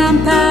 I'm past.